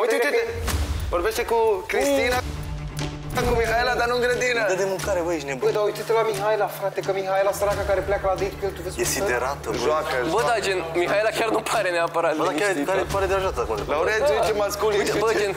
Uite, uite, uite! Vorbește cu Cristina, cu Mihaela, dar nu în grădină. Dă de mâncare, băi, ești nebun. Băi, dar uite-te la Mihaela, frate, că Mihaela, săraca care pleacă la date cu el, tu vezi E cum stă? siderată, băi. Joacă, Bă, da, gen, Mihaela chiar nu pare neapărat Bă, dar chiar liniștită. care pare deranjat acum. Laurențiu, ce masculin Uite, și bă, ce- gen,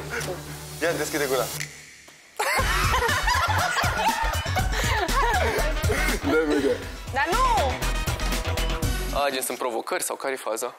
Ia, deschide gura. Dă mine. Dar nu! a, gen, sunt provocări sau care e faza?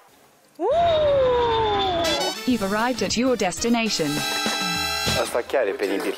You've arrived at your destination. Asta chiar e penibil.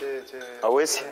Auzi?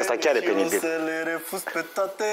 Asta chiar e penibil. Să le refuz pe toate.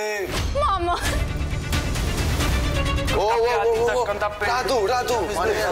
Mamă! Oh, oh, oh, oh, Cânta pe- Radu, Radu, Maria.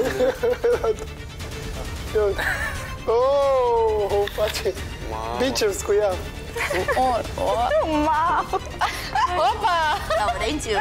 Oh, face biceps cu ea. Mamă! Opa! Laurențiu,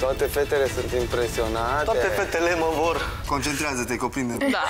Toate fetele sunt impresionate. Toate fetele mă vor. Concentrează-te, că o prinde. Da.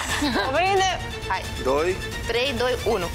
Prinde! Hai, Doi. 3, 2, 1.